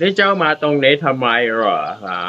นี่เจ้ามาตรงนี้ทำไมเหรอฮะ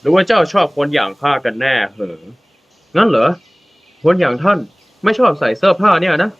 หรือว่าเจ้าชอบคนอย่างข้ากันแน่เหรองั้นเหรอ คนอย่างท่านไม่ชอบใส่เสื้อผ้าเนี่ยนะ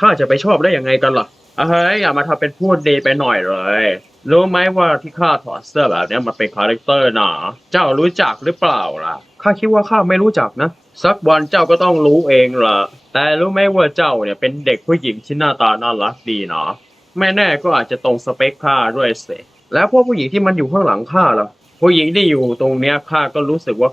ข้าจะไปชอบได้ยังไงกันล่ะอะเฮ้ยอย่ามาทำเป็นพูดดีไปหน่อยเลย รู้ไหมว่าที่ข้าถอดเสื้อแบบเนี้ยมันเป็นคาแรคเตอร์นะเจ้ารู้จักหรือเปล่าล่ะ ข้าคิดว่าข้าไม่รู้จักนะ สักวันเจ้าก็ต้องรู้เองล่ะ แต่รู้ไหมว่าเจ้าเนี่ยเป็นเด็กผู้หญิงที่หน้าตาน่ารักดีเนาะไม่แน่ก็อาจจะตรงสเปคข้าด้วยสิ แล้วพวกผู้หญิงที่มันอยู่ข้างหลังข้าล่ะ ผู้หญิงที่อยู่ตรงเนี้ยข้าก็รู้สึกว่า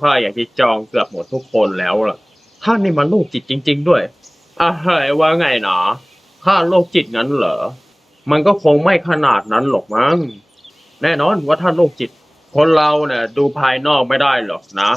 ข้าอยากจะจองเกือบหมดทุกคนแล้วล่ะ ท่านนี่มันโรคจิตจริง ๆ ด้วยอะเฮ้ยว่าไงหนาข้าโรคจิตงั้นเหรอ มันก็คงไม่ขนาดนั้นหรอกมั้ง แน่นอนว่าท่านโรคจิต คนเราเนี่ยดูภายนอกไม่ได้หรอกนะ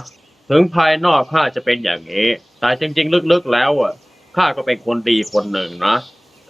ถึงภายนอกข้าจะเป็นอย่างนี้ แต่จริง ๆ ลึกๆแล้วอะข้าก็เป็นคนดีคนหนึ่งนะ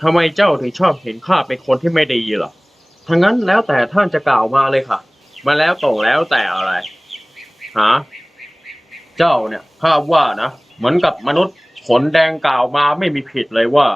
ทำไมเจ้าถึงชอบเห็นข้าเป็นคนที่ไม่ดีล่ะ ทั้งนั้นแล้วแต่ท่านจะกล่าวมาเลยค่ะ มาแล้วตรงแล้วแต่อะไรฮะเจ้าเนี่ยข้าว่านะเหมือนกับมนุษย์ขนแดงกล่าวมาไม่มีผิดเลยว่า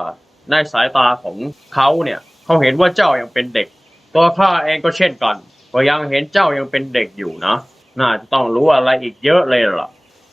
ในสายตาของเขาเนี่ยเขาเห็นว่าเจ้ายังเป็นเด็ก ตัวข้าเองก็เช่นกันก็ยังเห็นเจ้ายังเป็นเด็กอยู่นะน่าจะต้องรู้อะไรอีกเยอะเลยล่ะ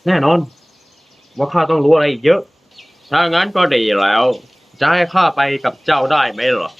แน่นอน ว่าข้าต้องรู้อะไรอีกเยอะ ถ้างั้นก็ดีแล้ว จะให้ข้าไปกับเจ้าได้ไหมล่ะ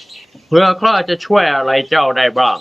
เพื่อข้าจะช่วยอะไรเจ้าได้บ้าง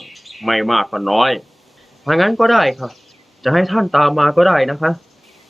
ไม่มากก็น้อยถ้างั้นก็ได้ค่ะ จะให้ท่านตามมาก็ได้นะคะ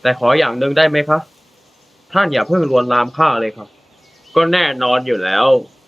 แต่ขออย่างหนึ่งได้ไหมคะ ท่านอย่าเพิ่งลวนลามข้าเลยครับก็แน่นอนอยู่แล้ว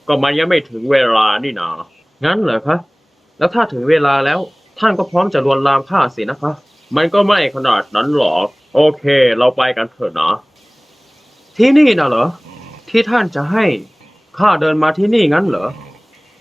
ก็มันยังไม่ถึงเวลานี่นางั้นเหรอคะ แล้วถ้าถึงเวลาแล้ว ท่านก็พร้อมจะลวนลามข้าสินะคะ มันก็ไม่ขนาดนั้นหรอก โอเค เราไปกันเถอะนะ ที่นี่นะเหรอ ที่ท่านจะให้ข้าเดินมาที่นี่งั้นเหรอ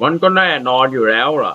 มันก็แน่นอนอยู่แล้วล่ะ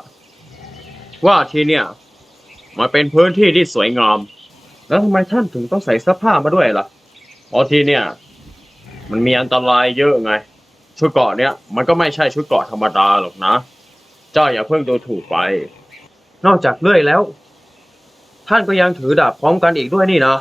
ว่าที่เนี่ย มันเป็นพื้นที่ที่สวยงาม แล้วทำไมท่านถึงต้องใส่เสื้อผ้ามาด้วยล่ะเพราะที่เนี่ย มันมีอันตรายเยอะไง ชุดเกาะเนี่ย มันก็ไม่ใช่ชุดเกาะธรรมดาหรอกนะ เจ้าอย่าเพิ่งดูถูกไป นอกจากเลื่อยแล้ว ท่านก็ยังถือดาบพร้อมกันอีกด้วยนี่นะ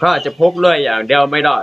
ข้าจะพกเลื่อยอย่างเดียวไม่ได้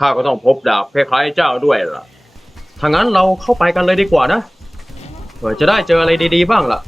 ข้าก็ต้องพกดาบคล้ายๆเจ้าด้วยล่ะ ถ้างั้นเราเข้าไปกันเลยดีกว่านะเผื่อจะได้เจออะไรดีๆบ้างล่ะ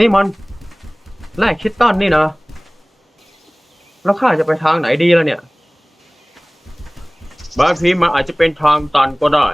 นี่มันแรกคิดตันนี่นะ แล้วข้าจะไปทางไหนดีล่ะเนี่ย บางทีมันอาจจะเป็นทางตันก็ได้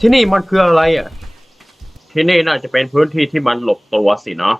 ที่นี่มันคืออะไรอะ ที่นี่น่าจะเป็นพื้นที่ที่มันหลบตัวสินะ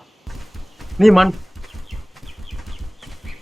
นี่มัน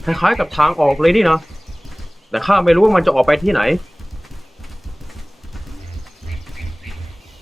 คล้ายๆกับทางออกเลยนี่นะ แต่ข้าไม่รู้ว่ามันจะออกไปที่ไหน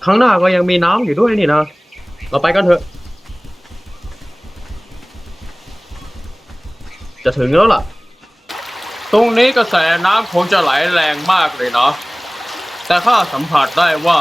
ข้างหน้าก็ยังมีน้ำอยู่ด้วยนี่นะ เราไปกันเถอะ จะถึงแล้วล่ะ ตรงนี้กระแสน้ำคงจะไหลแรงมากเลยเนาะแต่ข้าสัมผัสได้ว่า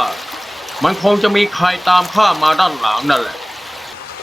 มันคงจะมีใครตามข้ามาด้านหลังนั่นแหละ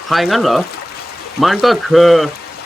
ใครงั้นเหรอ มันก็คือ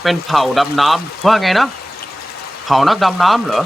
เป็นเผ่าดำน้ำว่าไงนะ เผ่านักดำน้ำเหรอ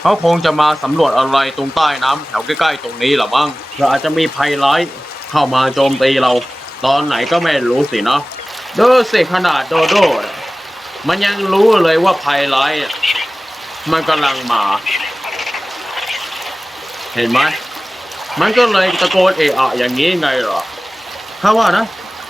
เขาคงจะมาสำรวจอะไรตรงใต้น้ำแถวใกล้ๆตรงนี้หรอมั้งหรืออาจจะมีภัยร้ายเข้ามาโจมตีเรา ตอนไหนก็ไม่รู้สินะดูสิขนาดโดโด่มันยังรู้เลยว่าภัยร้ายมันกำลังมา เห็นไหมมันก็เลยตะโกนเอะอะอย่างนี้ไงเหรอถ้าว่านะ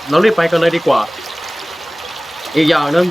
เรารีบไปกันเลยดีกว่า อีกอย่างหนึ่ง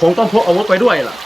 คงต้องพกอาวุธไปด้วยล่ะ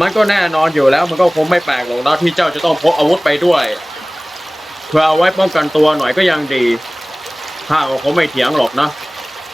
มันก็แน่นอนอยู่แล้วมันก็คงไม่แปลกหรอกนะที่เจ้าจะต้องพกอาวุธไปด้วย เพื่อเอาไว้ป้องกันตัวหน่อยก็ยังดีข้าก็คงไม่เถียงหรอกนะ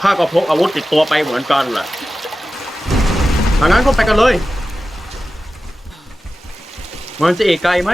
ข้าก็พกอาวุธติดตัวไปเหมือนกันแหละถ้างั้นก็ไปกันเลย มันจะอีกไกลไหม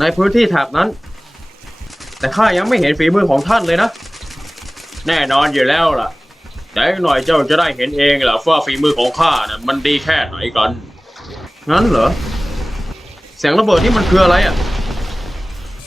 ในพื้นที่แถบนั้น แต่ข้ายังไม่เห็นฝีมือของท่านเลยนะ แน่นอนอยู่แล้วล่ะ แต่หน่อยเจ้าจะได้เห็นเองแหละว่าฝีมือของข้าน่ะมันดีแค่ไหนกัน งั้นเหรอ เสียงระเบิดนี่มันคืออะไรอะ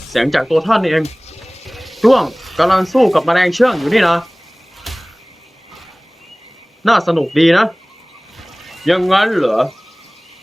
เสียงจากตัวท่านเองช่วงกำลังสู้กับแมลงเชื่องอยู่นี่นะ น่าสนุกดีนะ ยังงั้นเหรอ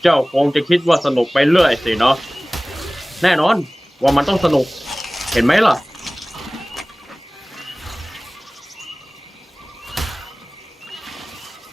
เจ้าคงจะคิดว่าสนุกไปเรื่อยสิเนาะ แน่นอนว่ามันต้องสนุก เห็นไหมล่ะ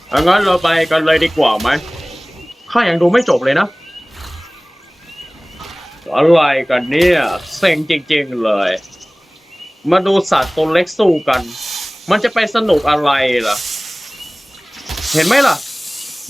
เองั้นเราไปกันเลยดีกว่าไหม ข้ายังดูไม่จบเลยนะอะไรกันเนี่ยเซ็งจริงๆเลย มาดูสัตว์ตัวเล็กสู้กัน มันจะไปสนุกอะไรล่ะ เห็นไหมล่ะ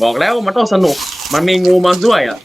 บอกแล้วมันต้องสนุก มันมีงูมาด้วยอะ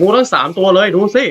งูทั้งสามตัวเลยดูสิ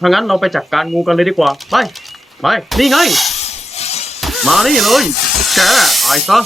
ถ้างั้นเราไปจัดการงูกันเลยดีกว่า ไป ไป นี่ไง มานี่เลยแกตายซะ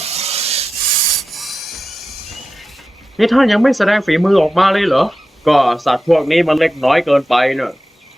นี่ท่านยังไม่แสดงฝีมือออกมาเลยเหรอ ก็สัตว์พวกนี้มันเล็กน้อยเกินไปเนอะ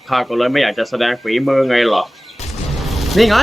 ข้าก็เลยไม่อยากจะแสดงฝีมือไงหรอ นี่ไง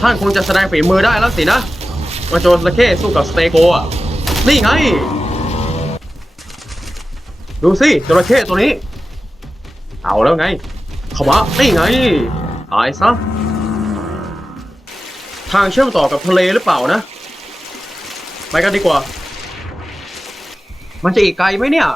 ท่านคงจะแสดงฝีมือได้แล้วสินะมาโจรสะเข้สู้กับสเตโกอะ นี่ไง ดูสิจระเข้ตัวนี้ เอาแล้วไงเข้ามานี่ไงตายซะ ทางเชื่อมต่อกับทะเลหรือเปล่านะ ไปกันดีกว่า มันจะอีกไกลไหมเนี่ย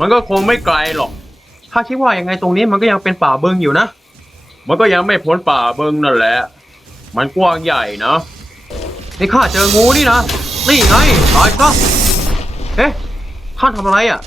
มันก็คงไม่ไกลหรอก ถ้าคิดว่ายังไงตรงนี้มันก็ยังเป็นป่าเบิงอยู่นะ มันก็ยังไม่พ้นป่าเบิงนั่นแหละ มันกว้างใหญ่นะนี่ข้าเจองูนี่นะ นี่ไงตายซะเอ๊ะ ท่านทำอะไรอะ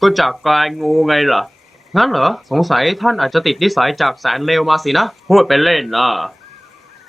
ก็จากกลายงูไงล่ะ งั้นเหรอ สงสัยท่านอาจจะติดนิสัยจากแสนเลวมาสินะ พูดเป็นเล่นนะ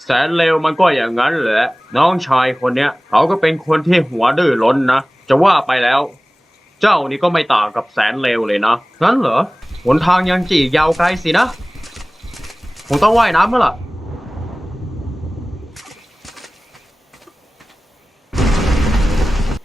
แสนเลวมันก็อย่างนั้นแหละ น้องชายคนเนี้ยเขาก็เป็นคนที่หัวดื้อล้นนะ จะว่าไปแล้ว เจ้านี่ก็ไม่ต่างกับแสนเลวเลยนะงั้นเหรอหนทางยังจีกยาวไกลสินะคงต้องว่ายน้ำแล้วล่ะ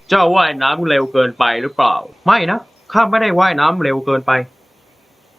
เจ้าว่ายน้ำเร็วเกินไปหรือเปล่า ไม่นะข้าไม่ได้ว่ายน้ำเร็วเกินไป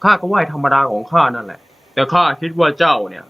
ข้าก็ว่ายธรรมดาของข้านั่นแหละ แต่ข้าคิดว่าเจ้าเนี่ย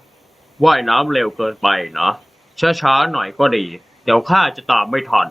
ว่ายน้ำเร็วเกินไปนะช้าๆหน่อยก็ดี เดี๋ยวข้าจะตามไม่ทัน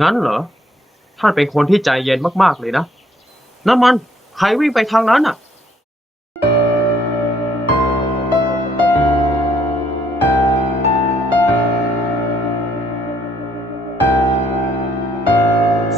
งั้นเหรอ ท่านเป็นคนที่ใจเย็นมากๆเลยนะน้ำมัน ใครวิ่งไปทางนั้นอะ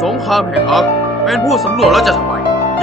สงครามแห่งอักเป็นผู้สำรวจแล้วจะทำไม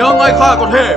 ยังไงข้าก็เทพ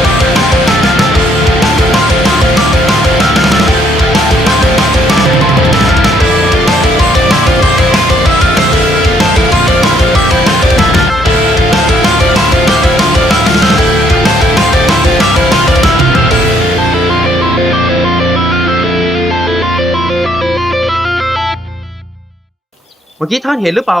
มื่อกี้ท่านเห็นหรือเปล่า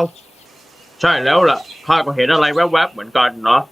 ใช่แล้วล่ะข้าก็เห็นอะไรแวบๆเหมือนกันเนาะ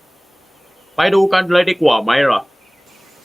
ไปดูกันเลยดีกว่าไหมล่ะ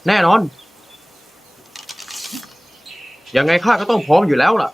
แน่นอน ยังไงข้าก็ต้องพร้อมอยู่แล้วล่ะ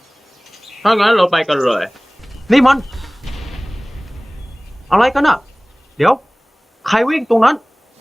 ถ้างั้นเราไปกันเลย นี่มัน อะไรกันอะเดี๋ยว ใครวิ่งตรงนั้น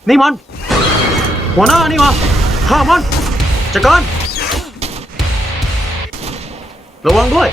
นี่มัน หัวหน้านี่มาฆ่ามันจัดการระวังด้วย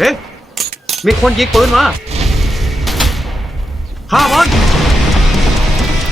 เอ๊ะ มีคนยิงปืนมาฆ่ามัน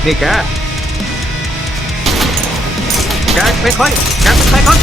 นี่แก แกเป็นใครแกเป็นใครกัน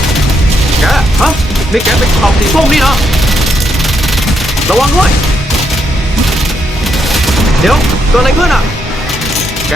แกฮะนี่แกเป็นข่าวสีส้มนี่นะระวังด้วย เดี๋ยวเกิดอะไรขึ้นอะ แก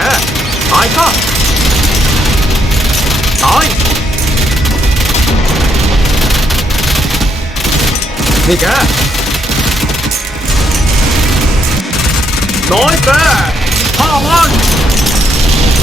ตายซะตายนี่แก น้อยแกพ่อมัน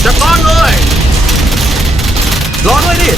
จัดการเลยรอด้วยดิ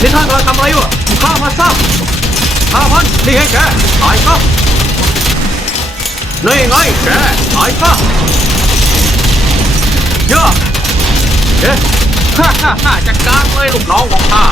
นี่ท่านกำลังทำอะไรอยู่ข้ามาซะข้ามันนี่ไงแกตายซะนี่ไงแกตายซะเยอะเอ๊ะฮ่าฮ่าฮ่าจัดการเลยลูกน้องของข้า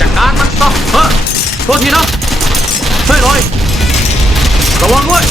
จัดการมันซะเฮ้ยโทษทีนะช่วยหน่อยระวังด้วย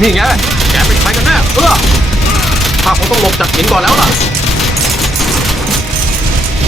นี่ไงแกเป็นใครกันแน่เออข้าคงต้องหลบจากหินก่อนแล้วล่ะ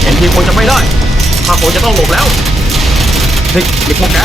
เห็นทีคงจะไม่ได้ข้าคงจะต้องหลบแล้วนี่นี่พวกแก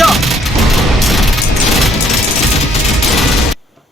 ยอะ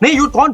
นี่หยุดก่อน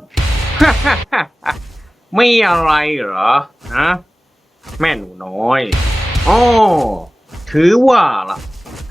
ไม่อะไรเหรอนะแม่หนูน้อยอ๋อ ถือว่าล่ะ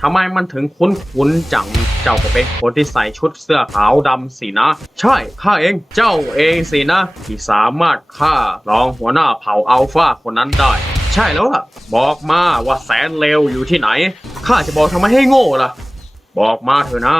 ทำไมมันถึงคุ้นๆจัง เจ้าก็เป็นคนที่ใส่ชุดเสื้อขาวดำสินะ ใช่ข้าเอง เจ้าเองสินะ ที่สามารถฆ่ารองหัวหน้าเผ่าอัลฟาคนนั้นได้ ใช่แล้วล่ะ บอกมาว่าแสนเลวอยู่ที่ไหน ข้าจะบอกทำไมให้โง่ล่ะ บอกมาเถอะนะ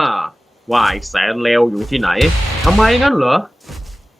ว่าไอ้แสนเลวอยู่ที่ไหนทำไมงั้นเหรอ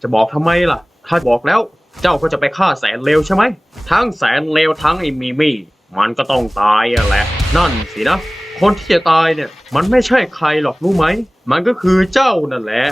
จะบอกทำไมล่ะ ถ้าบอกแล้ว เจ้าก็จะไปฆ่าแสนเลวใช่ไหม ทั้งแสนเลวทั้งไอ้มีมี่ มันก็ต้องตายอะแหละ นั่นสินะ คนที่จะตายเนี่ย มันไม่ใช่ใครหรอกรู้ไหม มันก็คือเจ้านั่นแหละ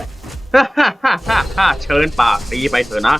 ฮ่าฮ่าฮ่าฮ่าฮ่าเชิญปากตีไปเถอะนะ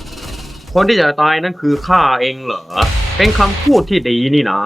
คนที่จะตายนั่นคือข้าเองเหรอ เป็นคำพูดที่ดีนี่นะ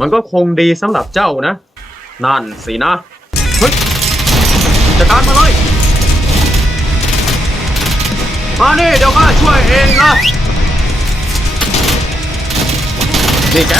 มันก็คงดีสำหรับเจ้านะ นั่นสินะ เฮ้ยจัดการมาเลยมานี่เดี๋ยวข้าช่วยเองนะนี่แก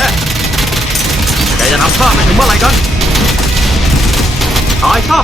จะนำข้าไปถึงเมื่อไหร่กันตายซะ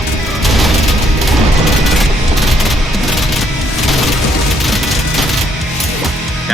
แก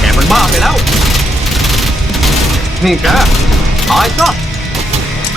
แกมันบ้าไปแล้ว นี่แกตายซะ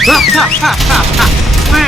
ฮ่าฮ่าฮ่าฮ่าฮ่าแม่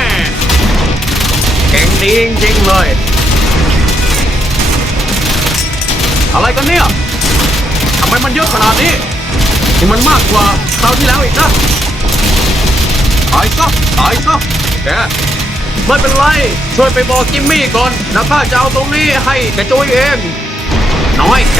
เก่งดีจริงๆเลย อะไรกันเนี่ยทำไมมันเยอะขนาดนี้ นี่มันมากกว่าคราวที่แล้วอีกนะตายซะตายซะแกไม่เป็นไร ช่วยไปบอกจิมมี่ก่อนแล้วข้าจะเอาตรงนี้ให้แกโจยเอง น้อยแก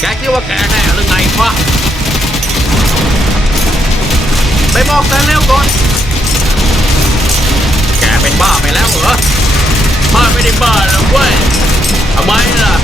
แกคิดว่าแกแน่หรือไงวะไปบอกแซนเร็วก่อน แกเป็นบ้าไปแล้วเหรอบ้าไม่ได้บ้าหรอกเว้ยทำไมล่ะ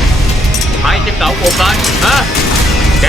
ใครจะเก่ากว่ากันฮะแก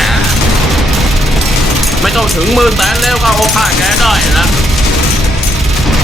ไม่ต้องถึงมือแสนแล้วก็เอาฆ่าแกได้นะ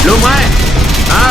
รู้ไหมฮะ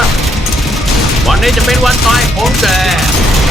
วันนี้จะเป็นวันตายของแก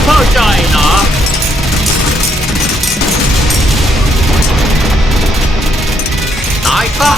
เข้าใจนะตายซะ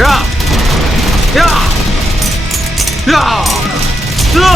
ย่าย่าย่าย่า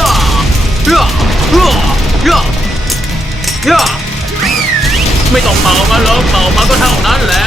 ย่าย่าย่าย่าไม่ต้องเป่ามาหรอกเป่ามาก็เท่านั้นแหละ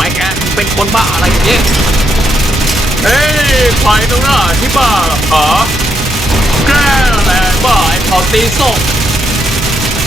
ไม่แกเป็นคนบ้าอะไรอย่างนี้เฮ้ยใครตรงหน้าที่บ้าเหรอแกแหละบ้าไอ้เผาตีส่ง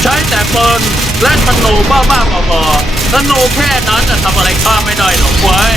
ใช้แต่เปินและธนูบ้าบ้าๆบอธนูแค่นั้นจะทำอะไรข้าไม่ได้หรอกเว้ย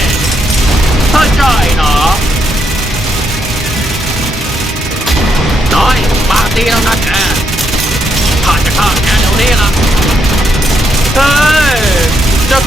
ถ้าใจนะ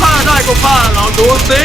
ฆ่าได้ก็ฆ่าลองดูสิ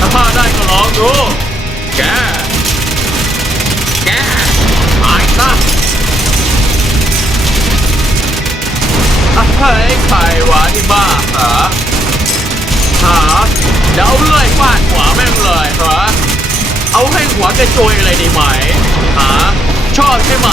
ถ้าฆ่าได้ก็ลองดู แก แกตายซะอะเฮ้ยใครวะที่บ้าเหรอหาเดี๋ยวเอาเลื่อยฟาดหัวแม่งเลยเหรอเอาให้หัวกระโจยเลยดีไหมหาชอบใช่ไหม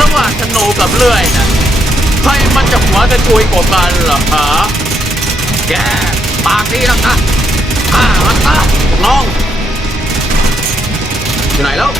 ระหว่างธนูกับเลื่อยนะใครมันจะหัวกระโจยกว่ากันเหรอฮะ แกปากดีแล้วนะฆ่ามันซะน้อง อยู่ไหนแล้ว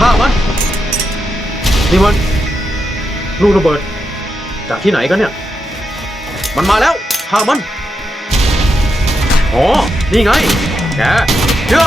ฆ่ามันนี่มันลูกระเบิด จากที่ไหนกันเนี่ย มันมาแล้วฆ่ามันอ๋อนี่ไงแกเย่า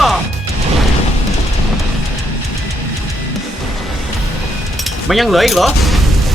มันยังเหลืออีกเหรอ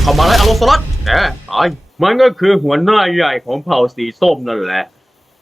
เข้ามาเลยอโลสลัดแหมตาย มันก็คือหัวหน้าใหญ่ของเผ่าสีส้มนั่นแหละ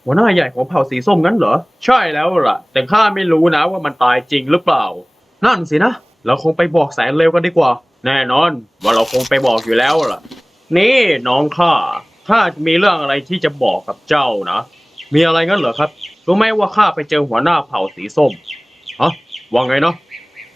หัวหน้าใหญ่ของเผ่าสีส้มงั้นเหรอ ใช่แล้วล่ะ แต่ข้าไม่รู้นะว่ามันตายจริงหรือเปล่า นั่นสินะ เราคงไปบอกแสนเร็วกันดีกว่า แน่นอน ว่าเราคงไปบอกอยู่แล้วล่ะ นี่น้องข้าข้ามีเรื่องอะไรที่จะบอกกับเจ้านะ มีอะไรงั้นเหรอครับ รู้ไหมว่าข้าไปเจอหัวหน้าเผ่าสีส้มฮะว่าไงเนาะ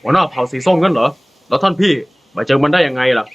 หัวหน้าเผ่าสีส้มงั้นเหรอ แล้วท่านพี่มาเจอมันได้ยังไงล่ะ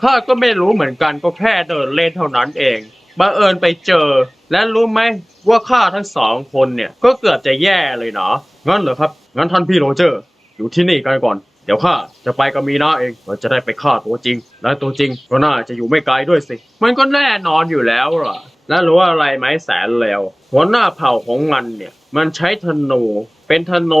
ข้าก็ไม่รู้เหมือนกันก็แค่เดินเล่นเท่านั้นเองบังเอิญไปเจอ และรู้ไหมว่าข้าทั้งสองคนเนี่ยก็เกือบจะแย่เลยนะงั้นเหรอครับ งั้นท่านพี่โรเจอร์ อยู่ที่นี่กันก่อน เดี๋ยวข้าจะไปกับมีนาเองเราจะได้ไปฆ่าตัวจริง และตัวจริงก็น่าจะอยู่ไม่ไกลด้วยสิ มันก็แน่นอนอยู่แล้วล่ะ และรู้ว่าอะไรไหมแสนเลวหัวหน้าเผ่าของมันเนี่ย มันใช้ธนูเป็นธนู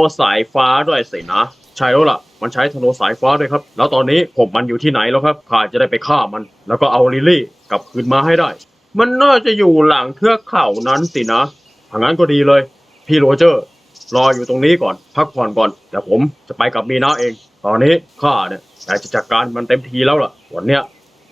สายฟ้าด้วยสินะ ใช่แล้วล่ะ มันใช้ธนูสายฟ้าด้วยครับ แล้วตอนนี้ผมมันอยู่ที่ไหนแล้วครับข้าจะได้ไปฆ่ามัน แล้วก็เอาลิลลี่กลับคืนมาให้ได้ มันน่าจะอยู่หลังเทือกเขานั้นสินะถ้างั้นก็ดีเลย พี่โรเจอร์ รออยู่ตรงนี้ก่อน พักผ่อนก่อนเดี๋ยวผมจะไปกับมีนาเอง ตอนนี้ข้าเนี่ยอยากจะจัดการมันเต็มทีแล้วล่ะ วันเนี้ย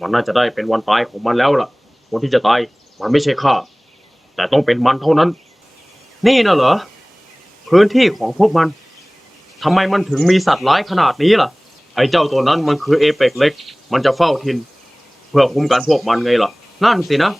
มันน่าจะได้เป็นวันตายของมันแล้วล่ะ คนที่จะตายมันไม่ใช่ข้า แต่ต้องเป็นมันเท่านั้น นี่นะเหรอพื้นที่ของพวกมัน ทำไมมันถึงมีสัตว์ร้ายขนาดนี้ล่ะ ไอ้เจ้าตัวนั้นมันคือเอเปกเล็ก มันจะเฝ้าทิน เพื่อคุ้มกันพวกมันไงล่ะ นั่นสินะ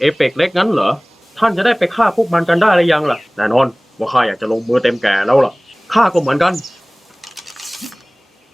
เอเปกเล็กงั้นเหรอ ท่านจะได้ไปฆ่าพวกมันกันได้หรือยังล่ะ แน่นอนว่าข้าอยากจะลงมือเต็มแก่แล้วล่ะ ข้าก็เหมือนกัน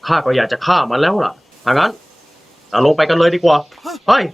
ข้าก็อยากจะฆ่ามันแล้วล่ะถ้างั้นเราลงไปกันเลยดีกว่าเฮ้ย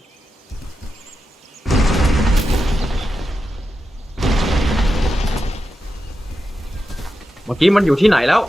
เมื่อกี้มันอยู่ที่ไหนแล้ว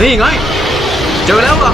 นี่ไง เจอแล้วล่ะ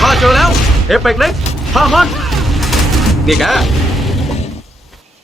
ข้าเจอแล้ว เอเปกเล็กฆ่ามันนี่แก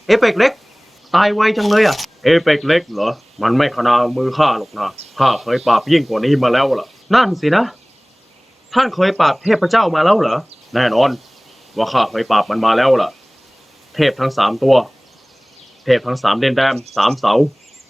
เอเปกเล็ก ตายไวจังเลยอะ เอเปกเล็กเหรอ มันไม่ขนามือข้าหรอกนะข้าเคยปราบยิ่งกว่านี้มาแล้วล่ะ นั่นสินะ ท่านเคยปราบเทพเจ้ามาแล้วเหรอ แน่นอน ว่าข้าเคยปราบมันมาแล้วล่ะ เทพทั้งสามตัว เทพทั้งสามเด่นแดมสามเสา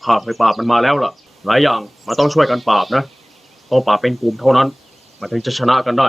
ข้าเคยปราบมันมาแล้วล่ะ หลายอย่างมันต้องช่วยกันปราบนะ ต้องปราบเป็นกลุ่มเท่านั้น มันถึงจะชนะกันได้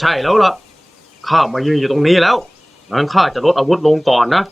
ใช่แล้วล่ะ ข้ามายืนอยู่ตรงนี้แล้วงั้นข้าจะลดอาวุธลงก่อนนะ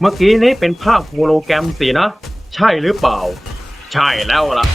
เมื่อกี้นี้เป็นภาพโฮโลแกรมสินะ ใช่หรือเปล่า ใช่แล้วล่ะ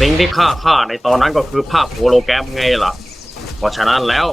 สิ่งที่ข้าฆ่าในตอนนั้นก็คือภาพโฮโลแกรมไงล่ะ เพราะฉะนั้นแล้ว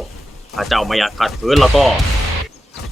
ถ้าเจ้าไม่อยากขัดขืนแล้วก็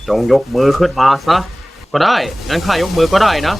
จงยกมือขึ้นมาซะ ก็ได้ งั้นข้ายกมือก็ได้นะ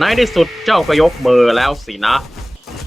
ในที่สุดเจ้าก็ยกมือแล้วสินะ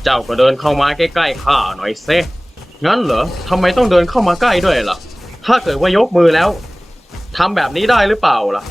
เจ้าก็เดินเข้ามาใกล้ๆข้าหน่อยเซงั้นเหรอทำไมต้องเดินเข้ามาใกล้ด้วยล่ะ ถ้าเกิดว่ายกมือแล้วทำแบบนี้ได้หรือเปล่าล่ะ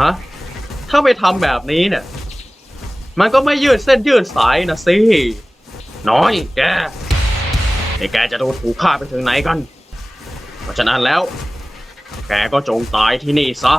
ฮะ ถ้าไปทำแบบนี้เนี่ย มันก็ไม่ยืดเส้นยืดสายนะสิ น้อยแกนี่แกจะโดนถูกฆ่าไปถึงไหนกัน เพราะฉะนั้นแล้ว แกก็จงตายที่นี่ซะ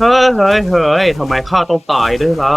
เฮ้ยเฮ้ยเฮ้ยทำไมข้าต้องตายด้วยล่ะ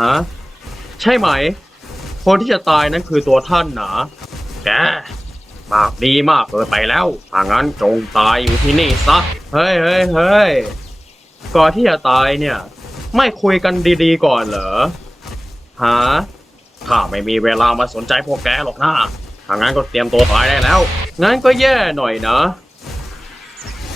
ฮะ ใช่ไหม คนที่จะตายนั้นคือตัวท่านหนาแกปากดีมากเกินไปแล้วถ้างั้นจงตายอยู่ที่นี่ซะ เฮ้ยเฮ้ยเฮ้ยก่อนที่จะตายเนี่ย ไม่คุยกันดีๆก่อนเหรอ ฮะ ข้าไม่มีเวลามาสนใจพวกแกหรอกนะถ้างั้นก็เตรียมตัวตายได้แล้ว งั้นก็แย่หน่อยนะ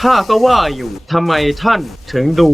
ข้าก็ว่าอยู่ทำไมท่านถึงดู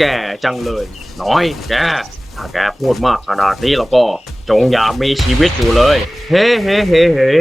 แก่จังเลย น้อยแกถ้าแกพูดมากขนาดนี้แล้วก็จงอย่ามีชีวิตอยู่เลย เฮ้เฮ้เฮ้เฮ้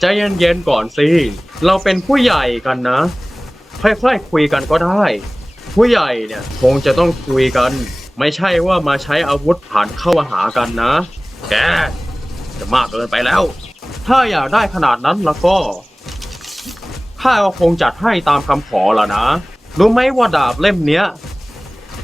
ใจเย็นๆก่อนสิ เราเป็นผู้ใหญ่กันนะ ค่อยๆคุยกันก็ได้ ผู้ใหญ่เนี่ยคงจะต้องคุยกัน ไม่ใช่ว่ามาใช้อาวุธผ่านเข้าหากันนะ แกจะมากเกินไปแล้ว ถ้าอยากได้ขนาดนั้นแล้วก็ ข้าก็คงจัดให้ตามคำขอละนะ รู้ไหมว่าดาบเล่มเนี้ย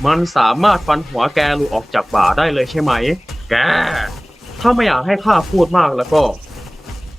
มันสามารถฟันหัวแกหลุดออกจากบ่าได้เลยใช่ไหม แก ถ้าไม่อยากให้ข้าพูดมากแล้วก็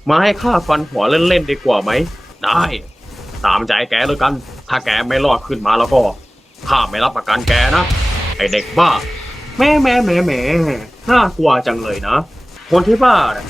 มาให้ข้าฟันหัวเล่นๆดีกว่าไหม ได้ ตามใจแกเลยกัน ถ้าแกไม่รอดขึ้นมาแล้วก็ ข้าไม่รับประกันแกนะ ไอเด็กบ้า แม่แม่แม่แม่น่ากลัวจังเลยนะ คนที่บ้าเนี่ย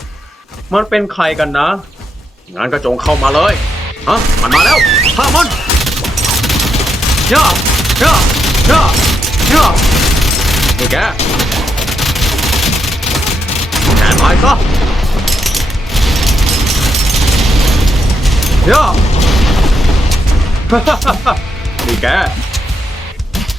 มันเป็นใครกันนะ งั้นก็จงเข้ามาเลย ฮะมันมาแล้วฆ่ามันย่าย่าย่าย่านี่แกตายซะย่านี่แก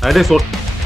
ในที่สุด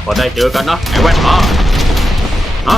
ก็ได้เจอกันนะไอ้แว่นตาฮะ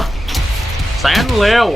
แสนเร็ว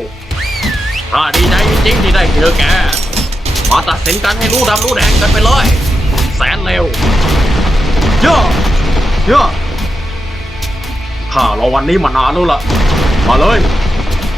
ข้าดีใจจริงๆที่ได้เจอแก มาตัดสินกันให้รู้ดำรู้แดงกันไปเลย แสนเร็วย่าย่าข้ารอวันนี้มานานแล้วล่ะ มาเลย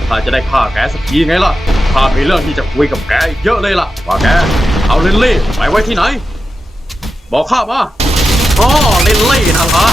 ข้าจะได้ฆ่าแกสักทีไงล่ะข้ามีเรื่องที่จะคุยกับแกอีกเยอะเลยล่ะ ว่าแก เอาลิลลี่ไปไว้ที่ไหน บอกข้ามาอ๋อลิลลี่นะเหรอ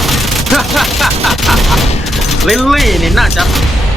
ลิลลี่นี่น่าจะ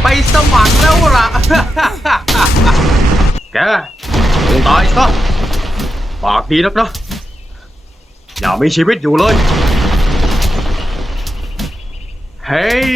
ไปสมัครแล้วล่ะ แก ตายซะปากดีนักนะ อย่ามีชีวิตอยู่เลย เฮ้ย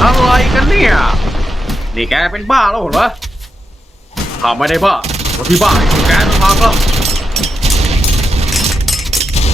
อะไรกันเนี่ย นี่แกเป็นบ้าแล้วเหรอข้าไม่ได้บ้าคนที่บ้าคือแกต่างหากล่ะ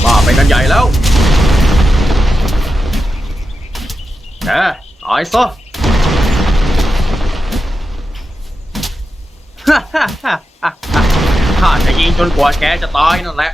บ้าไปกันใหญ่แล้วแกตายซะ ข้าจะยิงจนกว่าแกจะตายนั่นแหละ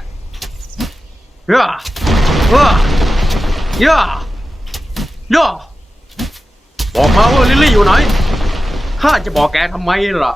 ย่าย่าย่าย่าบอกมาว่าลิลลี่อยู่ไหน ข้าจะบอกแกทำไมล่ะ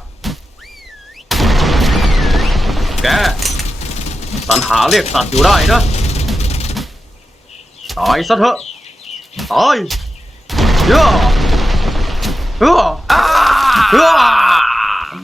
แกสัญหาเรียกสัตว์อยู่ได้นะ ตายซะเถอะ ตายย่าย่าอ้าย่ามัน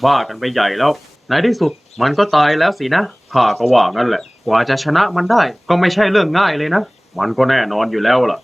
บ้ากันไปใหญ่แล้วในที่สุดมันก็ตายแล้วสินะข้าก็ว่างั้นแหละ กว่าจะชนะมันได้ ก็ไม่ใช่เรื่องง่ายเลยนะ มันก็แน่นอนอยู่แล้วล่ะ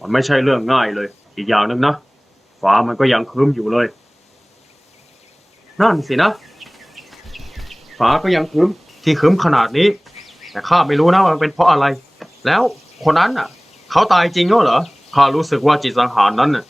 มันไม่ใช่เรื่องง่ายเลย อีกอย่างหนึ่งนะ ฟ้ามันก็ยังครึ้มอยู่เลย นั่นสินะ ฟ้าก็ยังครึ้มที่ครึ้มขนาดนี้ แต่ข้าไม่รู้นะว่ามันเป็นเพราะอะไร แล้วคนนั้นน่ะ เขาตายจริงเหรอข้ารู้สึกว่าจิตสังหารนั้นน่ะ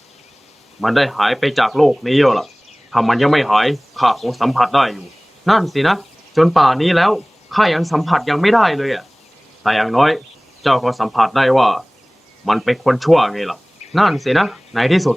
มันได้หายไปจากโลกนี้แล้วล่ะ ถ้ามันยังไม่หายข้าคงสัมผัสได้อยู่ นั่นสินะ จนป่านนี้แล้วข้ายังสัมผัสยังไม่ได้เลยอะ แต่อย่างน้อย เจ้าก็สัมผัสได้ว่า มันเป็นคนชั่วไงล่ะ นั่นสินะในที่สุด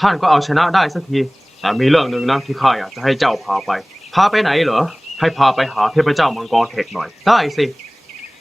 ท่านก็เอาชนะได้สักที แต่มีเรื่องหนึ่งนะที่ข้าอยากจะให้เจ้าพาไป พาไปไหนเหรอ ให้พาไปหาเทพเจ้ามังกรเทคหน่อย ได้สิ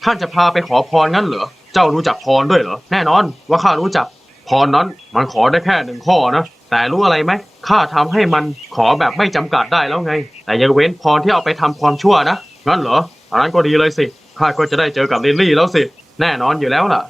ท่านจะพาไปขอพรงั้นเหรอ เจ้ารู้จักพรด้วยเหรอ แน่นอนว่าข้ารู้จัก พรนั้นมันขอได้แค่หนึ่งข้อนะ แต่รู้อะไรไหมข้าทำให้มันขอแบบไม่จำกัดได้แล้วไง แต่ยังเว้นพรที่เอาไปทำความชั่วนะ งั้นเหรออันนั้นก็ดีเลยสิข้าก็จะได้เจอกับลิลลี่แล้วสิ แน่นอนอยู่แล้วล่ะ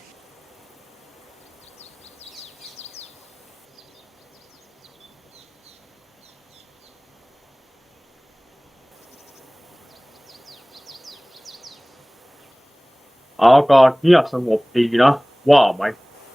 อากาศเงียบสงบดีนะ ว่าไหม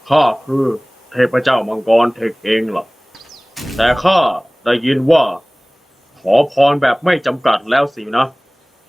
ข้าคือเทพเจ้ามังกรเทคเองล่ะ แต่ข้าได้ยินว่า ขอพรแบบไม่จำกัดแล้วสินะ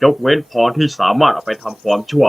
ยกเว้นพรที่สามารถเอาไปทำความชั่ว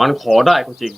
มันขอได้ก็จริง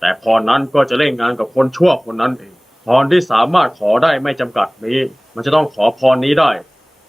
แต่พรนั้นก็จะเล่นงานกับคนชั่วคนนั้นเอง พรที่สามารถขอได้ไม่จำกัดนี้ มันจะต้องขอพรนี้ได้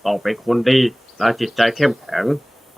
ต้องเป็นคนดีและจิตใจเข้มแข็ง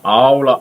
เอาล่ะ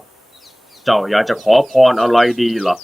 เจ้าอยากจะขอพรอะไรดีล่ะ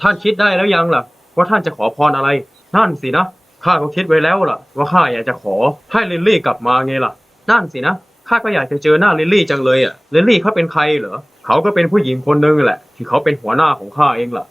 ท่านคิดได้แล้วยังล่ะ ว่าท่านจะขอพรอะไร นั่นสินะ ข้าก็คิดไว้แล้วล่ะ ว่าข้าอยากจะขอให้ลิลลี่กลับมาไงล่ะ นั่นสินะข้าก็อยากจะเจอหน้าลิลลี่จังเลยอะลิลลี่เขาเป็นใครเหรอเขาก็เป็นผู้หญิงคนนึงแหละ ที่เขาเป็นหัวหน้าของข้าเองล่ะ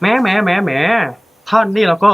แหม้แหม้แหม้แหม้ท่านนี่แล้วก็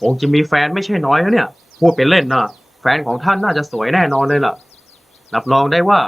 คงจะมีแฟนไม่ใช่น้อยแล้วเนี่ยพูดเป็นเล่นนะแฟนของท่านน่าจะสวยแน่นอนเลยล่ะรับรองได้ว่า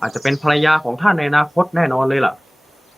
อาจจะเป็นภรรยาของท่านในอนาคตแน่นอนเลยล่ะ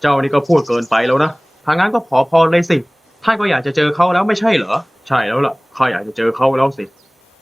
เจ้านี่ก็พูดเกินไปแล้วนะทางนั้นก็ขอพรเลยสิท่านก็อยากจะเจอเขาแล้วไม่ใช่เหรอ ใช่แล้วล่ะ ข้าอยากจะเจอเขาแล้วสิ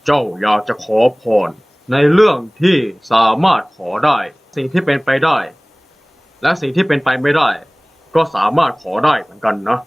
เจ้าอยากจะขอพร ในเรื่องที่สามารถขอได้ สิ่งที่เป็นไปได้ และสิ่งที่เป็นไปไม่ได้ ก็สามารถขอได้เหมือนกันนะ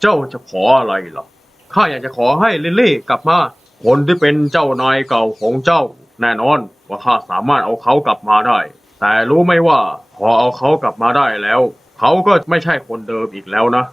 เจ้าจะขออะไรล่ะ ข้าอยากจะขอให้ลิลลี่กลับมา คนที่เป็นเจ้านายเก่าของเจ้า แน่นอนว่าข้าสามารถเอาเขากลับมาได้ แต่รู้ไหมว่าพอเอาเขากลับมาได้แล้ว เขาก็ไม่ใช่คนเดิมอีกแล้วนะ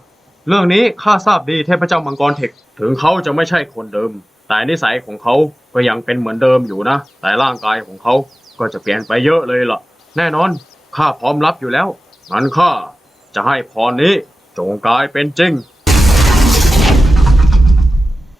เรื่องนี้ข้าทราบดีเทพเจ้ามังกรเทคถึงเขาจะไม่ใช่คนเดิม แต่นิสัยของเขาก็ยังเป็นเหมือนเดิมอยู่นะ แต่ร่างกายของเขาก็จะเปลี่ยนไปเยอะเลยล่ะ แน่นอนข้าพร้อมรับอยู่แล้วงั้นข้าจะให้พรนี้จงกลายเป็นจริง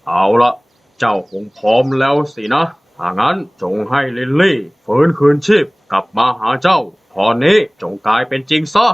เอาละเจ้าคงพร้อมแล้วสินะถ้างั้นจงให้ลิลลี่ฟื้นคืนชีพกลับมาหาเจ้าตอนนี้จงกลายเป็นจริงซะ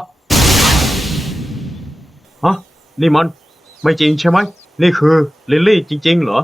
นี่มัน ไม่จริงใช่ไหม นี่คือลิลลี่จริง ๆ เหรอ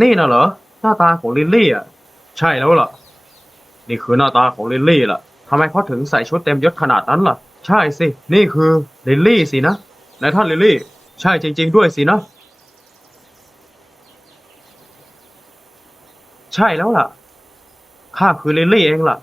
นี่น่ะเหรอ หน้าตาของลิลลี่อะ ใช่แล้วล่ะ นี่คือหน้าตาของลิลลี่ล่ะทำไมเขาถึงใส่ชุดเต็มยศขนาดนั้นล่ะ ใช่สิ นี่คือลิลลี่สินะนายท่านลิลลี่ ใช่จริง ๆ ด้วยสินะ ใช่แล้วล่ะ ข้าคือลิลลี่เองล่ะ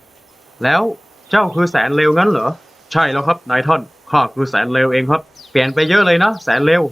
แล้วเจ้าคือแสนเลวงั้นเหรอ ใช่แล้วครับนายท่าน ข้าคือแสนเลวเองครับ เปลี่ยนไปเยอะเลยนะแสนเลว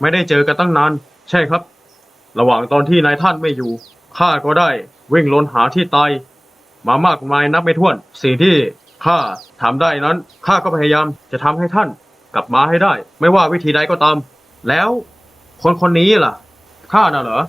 ไม่ได้เจอกันตั้งนาน ใช่ครับ ระหว่างตอนที่นายท่านไม่อยู่ข้าก็ได้วิ่งลนหาที่ตายมามากมายนับไม่ถ้วน สิ่งที่ข้าทำได้นั้นข้าก็พยายามจะทำให้ท่านกลับมาให้ได้ ไม่ว่าวิธีใดก็ตาม แล้วคนคนนี้ล่ะข้าน่ะเหรอ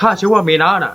ข้าชื่อว่ามีนาน่ะ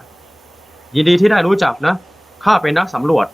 ยินดีที่ได้รู้จักนะข้าเป็นนักสำรวจ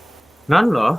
งั้นเหรอ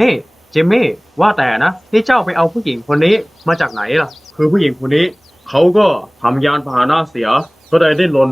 นี่ จิมมี่ว่าแต่นะนี่เจ้าไปเอาผู้หญิงคนนี้มาจากไหนล่ะ คือผู้หญิงคนนี้เขาก็ทำยานพาหนะเสีย ก็ได้ดิ้นรน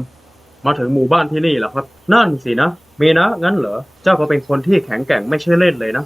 มาถึงหมู่บ้านที่นี่แหละครับ นั่นสินะมีนะงั้นเหรอเจ้าก็เป็นคนที่แข็งแกร่งไม่ใช่เล่นเลยนะ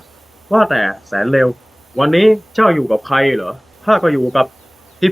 ว่าแต่แสนเร็ว วันนี้เจ้าอยู่กับใครเหรอข้าก็อยู่กับ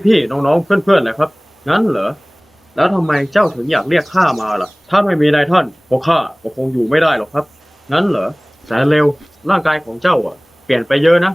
พี่ๆน้องๆเพื่อนๆแหละครับ งั้นเหรอแล้วทำไมเจ้าถึงอยากเรียกข้ามาล่ะ ถ้าไม่มีนายท่านพวกข้าก็คงอยู่ไม่ได้หรอกครับ งั้นเหรอแสนเร็วร่างกายของเจ้าอะ ปลี่ยนไปเยอะนะ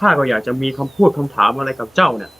ข้าก็อยากจะมีคำพูดคำถามอะไรกับเจ้าเนี่ย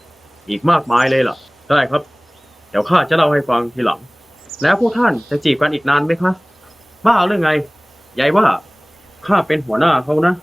อีกมากมายเลยล่ะได้ครับ เดี๋ยวข้าจะเล่าให้ฟังทีหลัง แล้วพวกท่านจะจีบกันอีกนานไหมคะบ้าเรื่องไงยายว่าข้าเป็นหัวหน้าเขานะ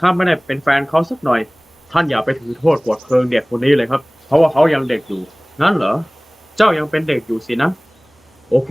ข้าไม่ได้เป็นแฟนเขาสักหน่อย ท่านอย่าไปถือโทษกดเคืองเด็กคนนี้เลยครับ เพราะว่าเขายังเด็กอยู่งั้นเหรอเจ้ายังเป็นเด็กอยู่สินะโอเค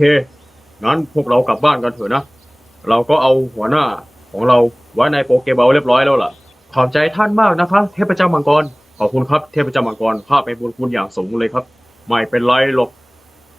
งั้นพวกเรากลับบ้านกันเถอะนะเราก็เอาหัวหน้าของเรา ไว้ในโปเกบอลเรียบร้อยแล้วล่ะ ขอบใจท่านมากนะคะ เทพเจ้ามังกร ขอบคุณครับ เทพเจ้ามังกรข้าเป็นบุญคุณอย่างสูงเลยครับ ไม่เป็นไรหรอก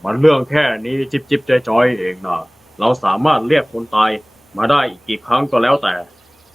มันเรื่องแค่นี้จิบจิบจอยจอยๆเองนะเราสามารถเรียกคนตายมาได้อีกกี่ครั้งก็แล้วแต่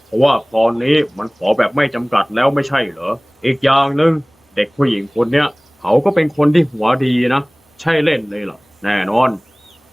เพราะว่าตอนนี้มันขอแบบไม่จำกัดแล้วไม่ใช่เหรอ อีกอย่างหนึ่งเด็กผู้หญิงคนเนี้ยเขาก็เป็นคนที่หัวดีนะ ใช่เล่นเลยหรอแน่นอน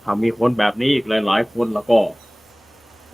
ถ้ามีคนแบบนี้อีกหลายๆคนแล้วก็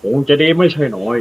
คงจะดีไม่ใช่น้อย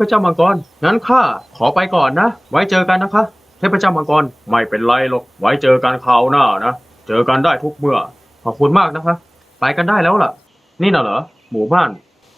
พเจ้ามังกร งั้นข้าขอไปก่อนนะ ไว้เจอกันนะคะ เทพเจ้ามังกร ไม่เป็นไรหรอก ไว้เจอกันคราวหน้านะ เจอกันได้ทุกเมื่อ ขอบคุณมากนะคะ ไปกันได้แล้วล่ะ นี่น่ะเหรอ หมู่บ้าน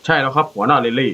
ใช่แล้วครับ หัวหน้าลิลลี่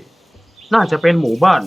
น่าจะเป็นหมู่บ้าน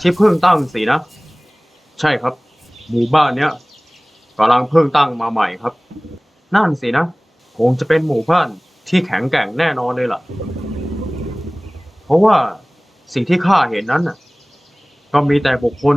ที่เพิ่งตั้งสินะ ใช่ครับ หมู่บ้านเนี้ยกำลังเพิ่งตั้งมาใหม่ครับ นั่นสินะ คงจะเป็นหมู่บ้านที่แข็งแกร่งแน่นอนเลยล่ะ เพราะว่า สิ่งที่ข้าเห็นนั้นน่ะ ก็มีแต่บุคคล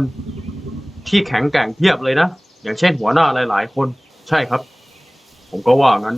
ที่แข็งแกร่งเทียบเลยนะ อย่างเช่นหัวหน้าหลาย ๆ คน ใช่ครับ ผมก็ว่างั้น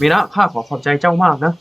มีนะข้าขอขอบใจเจ้ามากนะ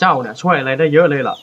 เจ้าเนี่ยช่วยอะไรได้เยอะเลยล่ะ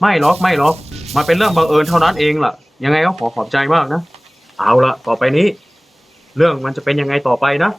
ไม่หรอกไม่หรอกมาเป็นเรื่องบังเอิญเท่านั้นเองล่ะ ยังไงก็ขอขอบใจมากนะ เอาละต่อไปนี้ เรื่องมันจะเป็นยังไงต่อไปนะ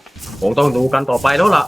คงต้องดูกันต่อไปแล้วล่ะ